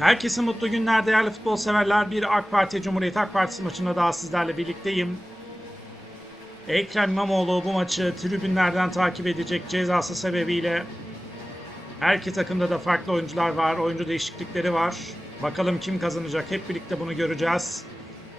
Herkese mutlu günler değerli futbol severler. Bir AK Parti Cumhuriyet AK Partisi maçında daha sizlerle birlikteyim. Ekrem İmamoğlu bu maçı tribünlerden takip edecek cezası sebebiyle her iki takımda da farklı oyuncular var. Oyuncu değişiklikleri var. Bakalım kim kazanacak hep birlikte bunu göreceğiz.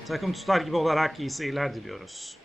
Takım tutar gibi olarak iyi seyirler diliyoruz.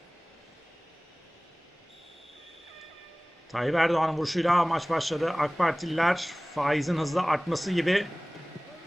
Tayyip Erdoğan'ın vuruşuyla maç başladı. AK Partililer faizin hızlı artması gibi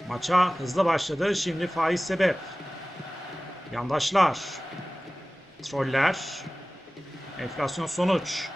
maça hızlı başladı. Şimdi faiz sebep. Yandaşlar. Troller. Enflasyon sonuç.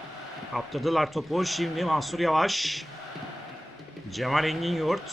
Kaptırdılar topu. Şimdi Mansur Yavaş. Cemal Engin Yurt.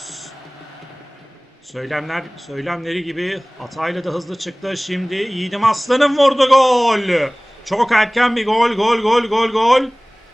Söylemler, söylemleri gibi Ataylı da hızlı çıktı. Şimdi Yiğidim Aslan'ın vurdu gol. Çok erken bir gol. Gol gol gol gol.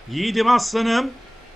Yiğidim Aslan'ım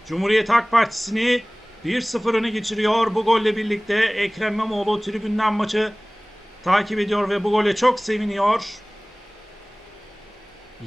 Cumhuriyet Halk Partisi'ni 1-0'ını geçiriyor. Bu golle birlikte Ekrem İmamoğlu tribünden maçı takip ediyor ve bu gole çok seviniyor.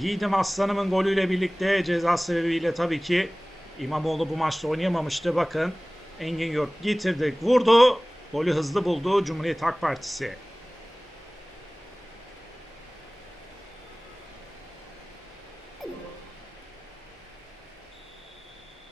Yiğidim Aslanım'ın golüyle birlikte ceza sebebiyle tabii ki İmamoğlu bu maçta oynayamamıştı. Bakın Engin Yurt getirdik, vurdu. Golü hızlı buldu Cumhuriyet Halk Partisi.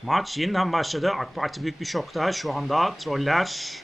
Maç yeniden başladı. AK Parti büyük bir şokta. Şu anda troller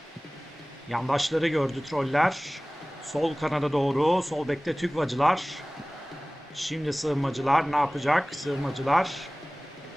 yandaşları gördü troller. Sol kanada doğru. Sol bekte tükvacılar. Şimdi sığınmacılar ne yapacak? Sığınmacılar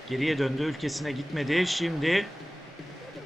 geriye döndü. Ülkesine gitmedi. Şimdi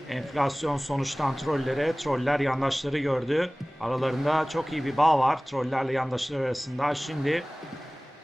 enflasyon sonuçtan trollere. Troller yandaşları gördü. Aralarında çok iyi bir bağ var. Trollerle yandaşlar arasında. Şimdi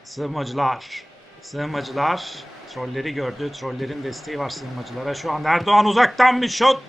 sığınmacılar. Sığınmacılar trolleri gördü. Trollerin desteği var sığınmacılara. Şu an Erdoğan uzaktan bir şut.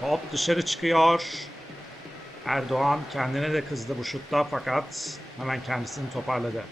Top dışarı çıkıyor. Erdoğan kendine de kızdı bu şutta fakat hemen kendisini toparladı.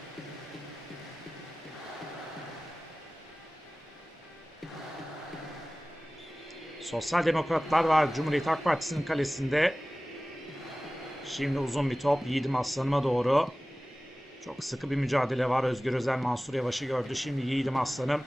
Sosyal Demokratlar var Cumhuriyet Halk Partisi'nin kalesinde. Şimdi uzun bir top Yiğidim Aslanıma doğru. Çok sıkı bir mücadele var. Özgür Özel Mansur Yavaş'ı gördü. Şimdi Yiğidim Aslanım.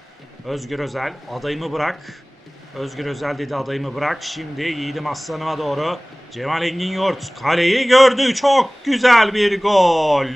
Özgür Özel adayımı bırak. Özgür Özel dedi adayımı bırak. Şimdi Yiğidim Aslanıma doğru. Cemal Engin Yurt kaleyi gördü. Çok güzel bir gol.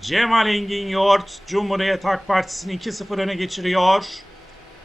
Cemal Engin Yurt Cumhuriyet Halk Partisi'ni 2-0 öne geçiriyor.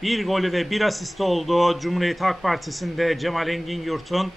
Bir golü ve bir asist oldu. Cumhuriyet Halk Partisi'nde Cemal Engin Yurt'un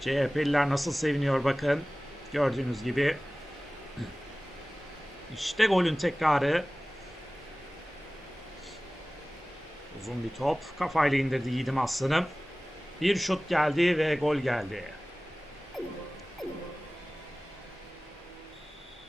CHP'liler nasıl seviniyor bakın. Gördüğünüz gibi. İşte golün tekrarı. Uzun bir top. Kafayla indirdi Yiğidim Aslanım. Bir şut geldi ve gol geldi.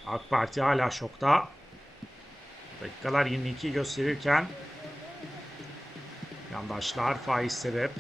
AK Parti hala şokta. Dakikalar 22 gösterirken yandaşlar faiz sebep.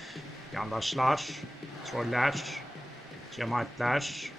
Yandaşlar, troller, cemaatler.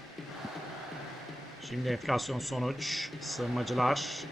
Şimdi enflasyon sonuç. Sığınmacılar.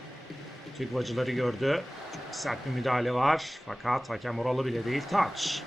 TÜGVACıları gördü. Çok sert bir müdahale var. Fakat hakem oralı bile değil. Taç.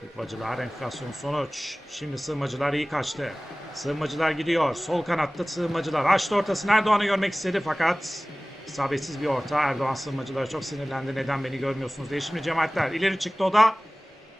TÜGVACılar enflasyon sonuç. Şimdi sığınmacılar iyi kaçtı. Sığınmacılar gidiyor. Sol kanatta sığınmacılar. Açtı ortasını Erdoğan'ı görmek istedi fakat isabetsiz bir orta. Erdoğan sığınmacılara çok sinirlendi. Neden beni görmüyorsunuz diye. Şimdi cemaatler ileri çıktı o da.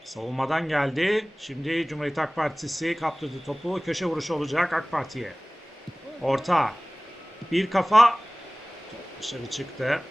Savunmadan geldi. Şimdi Cumhuriyet Halk Partisi kaptırdı topu. Köşe vuruşu olacak AK Parti'ye. Orta. Bir kafa. Top dışarı çıktı.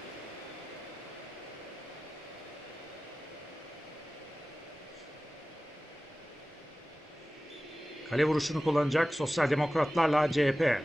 Kale vuruşunu kullanacak Sosyal Demokratlarla CHP.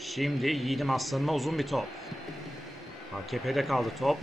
Şimdi Yiğidim Aslan'ıma uzun bir top. AKP'de kaldı top.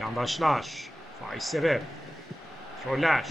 Yandaşlar. Faiz sebep. Troller.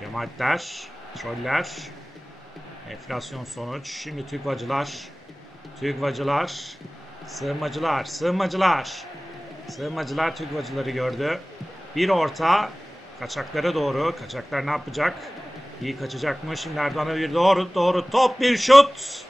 Cemaatler. Troller. Enflasyon sonuç. Şimdi TÜGVACılar. TÜGVACılar. Sığınmacılar. Sığınmacılar. Sığınmacılar TÜGVACıları gördü. Bir orta. Kaçaklara doğru. Kaçaklar ne yapacak? İyi kaçacak mı? Şimdi Erdoğan'a bir doğru doğru top bir şut.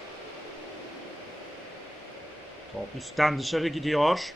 Top üstten dışarı gidiyor.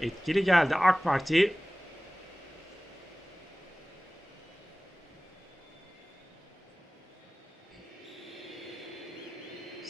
Etkili geldi AK Parti.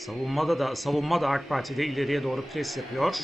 Savunmada da savunma da AK Parti'de ileriye doğru pres yapıyor.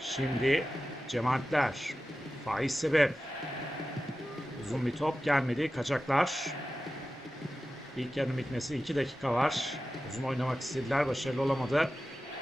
Şimdi cemaatler faiz sebep Uzun bir top gelmedi. Kaçaklar. İlk yarının bitmesi 2 dakika var. Uzun oynamak istediler. Başarılı olamadı.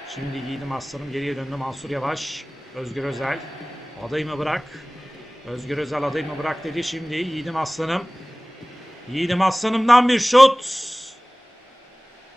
Şimdi Yiğidim Aslanım geriye döndü. Mansur Yavaş. Özgür Özel. Adayımı bırak. Özgür Özel adayımı bırak dedi. Şimdi Yiğidim Aslanım. Yiğidim Aslanım'dan bir şut.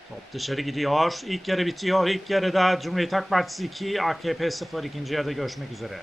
Top dışarı gidiyor. İlk yarı bitiyor. İlk yarıda Cumhuriyet Halk Partisi 2, AKP 0. İkinci yarıda görüşmek üzere.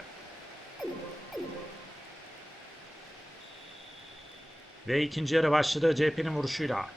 Ve ikinci yarı başladı CHP'nin vuruşuyla.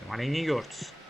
Kemal Engin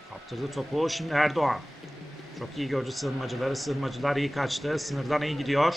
kaptırdı topu. Şimdi Erdoğan. Çok iyi gördü sığınmacıları. Sığınmacılar iyi kaçtı. Sınırdan iyi gidiyor.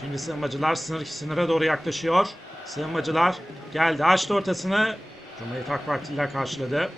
Şimdi sığınmacılar sınır, sınıra doğru yaklaşıyor. Sığınmacılar geldi. Açtı ortasını. Cumhuriyet Halk Partililer karşıladı.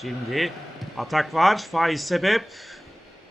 Şimdi atak var. Faiz sebep.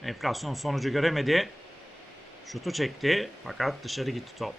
Enflasyon sonucu göremedi. Şutu çekti. Fakat dışarı gitti top.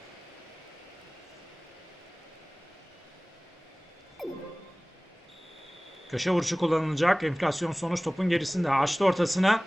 Köşe vuruşu kullanılacak. Enflasyon sonuç topun gerisinde. Açtı ortasına.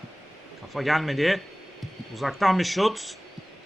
Kafa gelmedi. Uzaktan bir şut.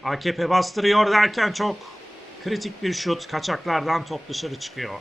AKP bastırıyor derken çok kritik bir şut. Kaçaklardan top dışarı çıkıyor.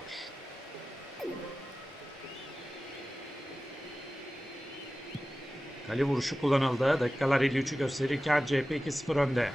Kale vuruşu kullanıldı. Dakikalar 53'ü gösterirken CHP 2-0 önde.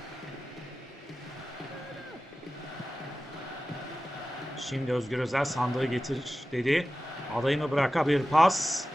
Şimdi Özgür Özel sandığı getir dedi. Adayımı bıraka bir pas.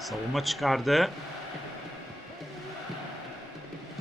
Savunma çıkardı.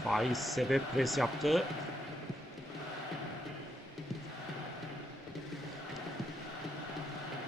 Faiz sebep pres yaptı.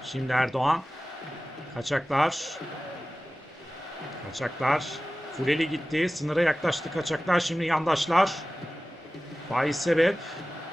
Şimdi Erdoğan. Kaçaklar. Kaçaklar. Fuleli gitti. Sınıra yaklaştı kaçaklar. Şimdi yandaşlar. Faiz sebep.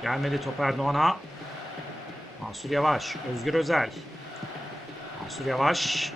Gelmedi top Erdoğan'a. Mansur Yavaş. Özgür Özel. Mansur Yavaş.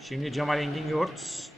Şimdi Cemal Engin Yurt.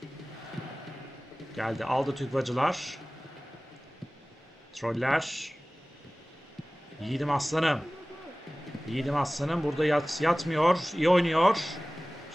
Geldi. Aldı tütvacılar. Troller. Yiğidim Aslanım. Yiğidim Aslanım burada yat, yatmıyor. İyi oynuyor.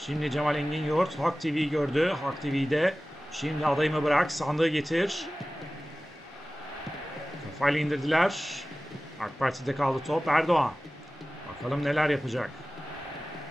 Şimdi Cemal Engin Yurt Hak TV'yi gördü. Hak TV'de. Şimdi adayımı bırak. Sandığı getir. Kafayla indirdiler. AK Parti'de kaldı top. Erdoğan. Bakalım neler yapacak.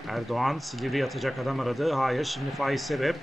Erdoğan Silivri yatacak adam aradı. Hayır. Şimdi faiz sebep.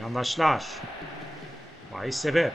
Yandaşlar. Faiz sebep.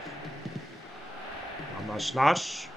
Yandaşlar.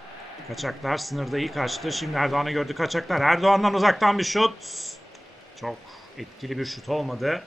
Kaçaklar sınırda iyi kaçtı. Şimdi Erdoğan'ı gördü kaçaklar. Erdoğan'dan uzaktan bir şut. Çok etkili bir şut olmadı.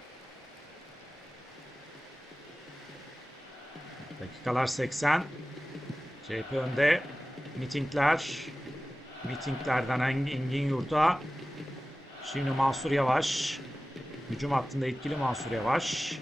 Dakikalar 80. CHP önde. Mitingler. Mitinglerden Engin Yurt'a. Şimdi Mansur Yavaş. Hücum hattında etkili Mansur Yavaş.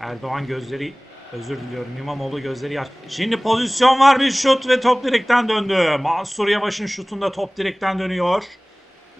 Erdoğan gözleri özür diliyorum İmamoğlu gözleri yaş. Şimdi pozisyon var bir şut ve top direkten döndü. Mansur Yavaş'ın şutunda top direkten dönüyor.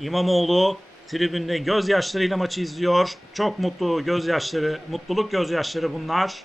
İmamoğlu tribünde gözyaşlarıyla maçı izliyor. Çok mutlu gözyaşları, mutluluk gözyaşları bunlar.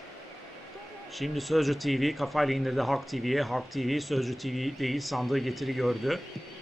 Şimdi Sözcü TV kafayla indirdi Halk TV'ye. Halk TV Sözcü TV değil sandığı getiri gördü.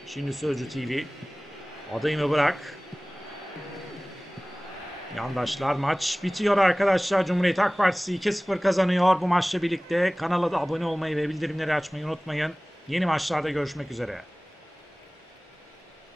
Şimdi Sözcü TV. Adayımı bırak. Yandaşlar maç bitiyor arkadaşlar. Cumhuriyet Halk Partisi 2-0 kazanıyor. Bu maçla birlikte kanala da abone olmayı ve bildirimleri açmayı unutmayın. Yeni maçlarda görüşmek üzere.